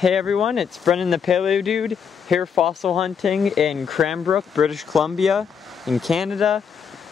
Hey everyone, it's Brennan the Paleo Dude here fossil hunting in Cranbrook, British Columbia in Canada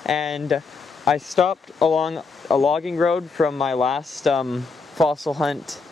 and I stopped along a logging road from my last um, fossil hunt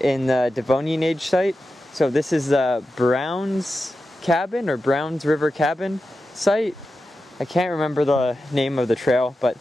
in the Devonian Age site. So this is the Browns Cabin or Browns River Cabin site. I can't remember the name of the trail but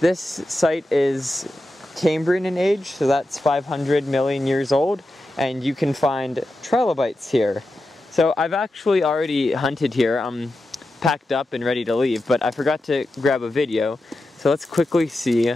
this site is Cambrian in age so that's 500 million years old and you can find trilobites here. So I've actually already hunted here. I'm packed up and ready to leave, but I forgot to grab a video. So let's quickly see.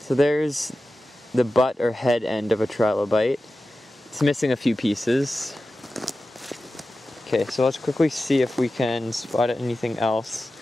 So there's the butt or head end of a trilobite. It's missing a few pieces. Okay, so let's quickly see if we can spot anything else.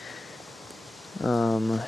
Um,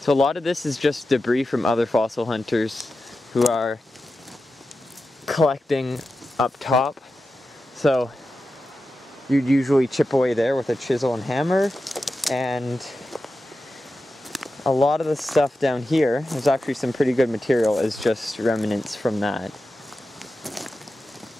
so a lot of this is just debris from other fossil hunters who are collecting up top. So you'd usually chip away there with a chisel and hammer and a lot of the stuff down here, there's actually some pretty good material, is just remnants from that.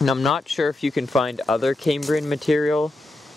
And I'm not sure if you can find other Cambrian material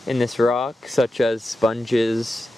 in this rock, such as sponges,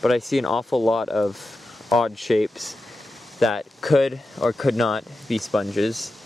but I see an awful lot of odd shapes that could or could not be sponges.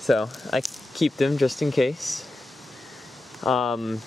So I keep them just in case. Um,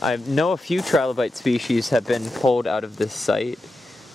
I know a few trilobite species have been pulled out of this site.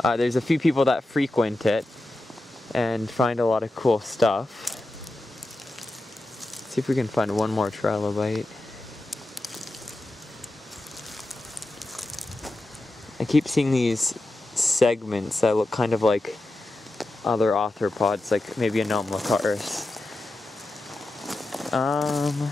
Uh, there's a few people that frequent it and find a lot of cool stuff. Let's see if we can find one more trilobite. I keep seeing these segments that look kind of like other arthropods, like maybe a. Um,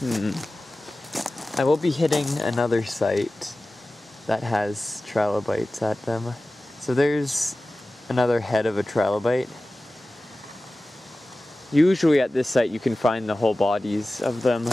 hmm. I will be hitting another site that has trilobites at them. So there's another head of a trilobite. Usually at this site you can find the whole bodies of them.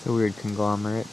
It's a weird conglomerate.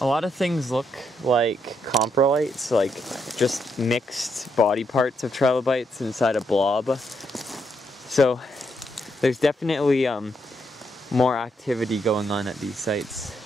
A lot of things look like coprolites, like just mixed body parts of trilobites inside a blob. So there's definitely um, more activity going on at these sites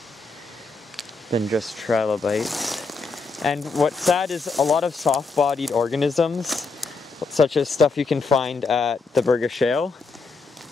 than just trilobites. And what's sad is a lot of soft-bodied organisms, such as stuff you can find at the Burgess Shale,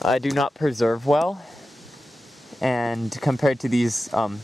uh, do not preserve well and compared to these um,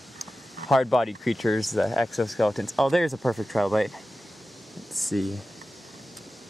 hard-bodied creatures, the exoskeletons, oh there's a perfect trilobite. Let's see.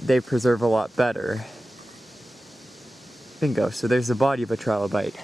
They preserve a lot better. Bingo, so there's the body of a trilobite.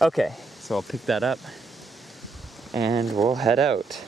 Okay, so I'll pick that up and we'll head out.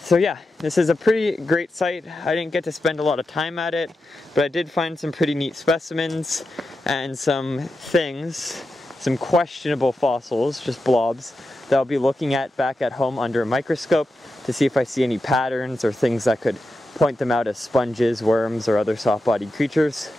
So yeah, this is a pretty great site. I didn't get to spend a lot of time at it, but I did find some pretty neat specimens and some things some questionable fossils, just blobs, that I'll be looking at back at home under a microscope to see if I see any patterns or things that could point them out as sponges, worms, or other soft-bodied creatures.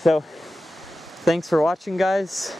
So, thanks for watching guys.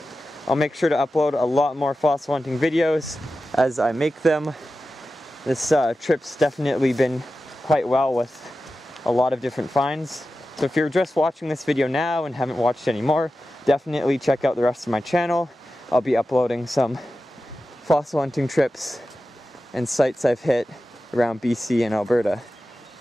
I'll make sure to upload a lot more fossil hunting videos as I make them. This uh, trip's definitely been quite well with a lot of different finds. So if you're just watching this video now and haven't watched any more, definitely check out the rest of my channel. I'll be uploading some fossil hunting trips and sites I've hit around BC and Alberta.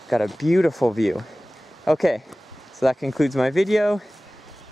Got a beautiful view. Okay, so that concludes my video,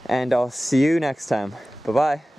and I'll see you next time. Bye-bye.